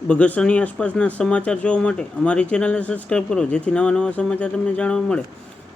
બગસરાની આસપાસના સમાચાર જોવા માટે અમારી ચેનલને સબસ્ક્રાઈબ કરો, જેથી નવા નવા સમાચાર તમને જાણવા મળે.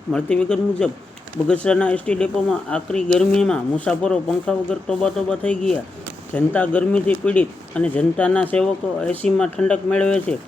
મળતી વિગત મુજબ, બગસરાના એસટી ડેપોમાં આકરી ગરમીમાં મુસાફરો પંખા વગર તોબા તોબા થઈ ગયા. જનતા ગરમીથી પીડિત અને જનતાના સેવકો એસીમાં ઠંડક મેળવે છે.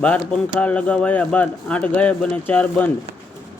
બાર પંખા લગાવાયા બાદ આઠ ગાયબ અને ચાર બંધ.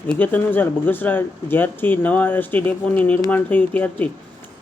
વિગત અનુસાર, બગસરા જ્યારથી નવા એસટી ડેપોની નિર્માણ થયું ત્યારથી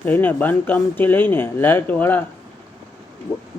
લઈને બાંધકામથી લઈને લાઇટવાળા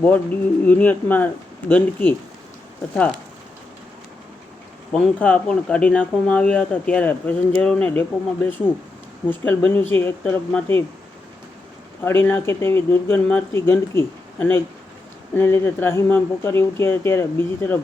બોર્ડ યુનિટમાં ગંદકી તથા પંખા પણ કાઢી નાખવામાં આવ્યા હતા. ત્યારે પેસેન્જરોને ડેપોમાં બેસવું મુશ્કેલ બન્યું છે. એક તરફમાંથી ફાડી નાખે તેવી દુર્ગંધ મારતી ગંદકી અને એને લીધે ત્રાહીમાન પોકારી ઉઠ્યા ત્યારે બીજી તરફ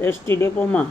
એસટી ડેપોમાં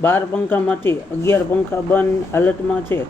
બાર પંખામાંથી અગિયાર પંખા બંધ હાલતમાં છે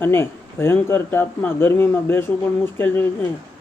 અને ભયંકર તાપમાં ગરમીમાં બેસવું પણ મુશ્કેલ છે.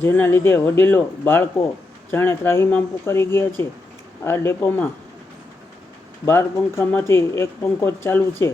જેના લીધે વડીલો, બાળકો જાણે ત્રાહીમામ કરી ગયા છે. આ ડેપોમાં બાર પંખામાંથી એક પંખો જ ચાલુ છે.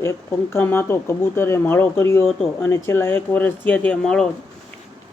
એક પંખામાં તો કબૂતરે માળો કર્યો હતો અને છેલ્લા એક વર્ષ થયા ત્યાં માળો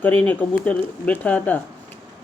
કરીને કબૂતર બેઠા હતા.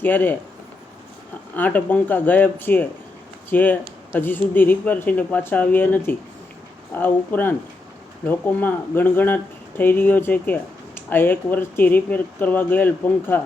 ત્યારે આઠ પંખા ગાયબ છે, જે હજી સુધી રિપેર થઈને પાછા આવ્યા નથી. આ ઉપરાંત લોકોમાં ગણગણાટ થઈ રહ્યો છે કે આ એક વર્ષથી રિપેર કરવા ગયેલ પંખા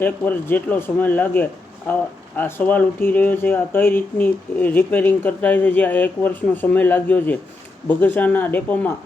એક વર્ષ જેટલો સમય લાગે, આ આ સવાલ ઉઠી રહ્યો છે, આ કઈ રીતની રિપેરિંગ કરતા છે, જે આ એક વર્ષનો સમય લાગ્યો છે. બગસાના ડેપોમાં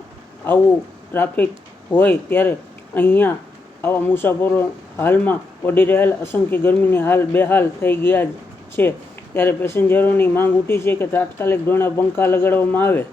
આવું ટ્રાફિક હોય ત્યારે અહીંયા આવા મુસાફરો હાલમાં પડી રહેલ અસંખ્ય ગરમીની હાલ બેહાલ થઈ ગયા છે. ત્યારે પેસેન્જરોની માંગ ઉઠી છે કે તાત્કાલિક ધોરણે પંખા લગાડવામાં આવે.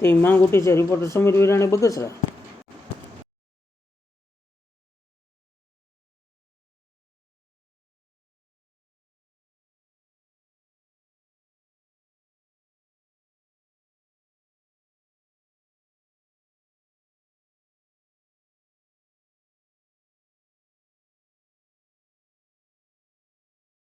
તેવી માંગ ઉઠી છે. રિપોર્ટર સમીર વિરાણી, બગસરા.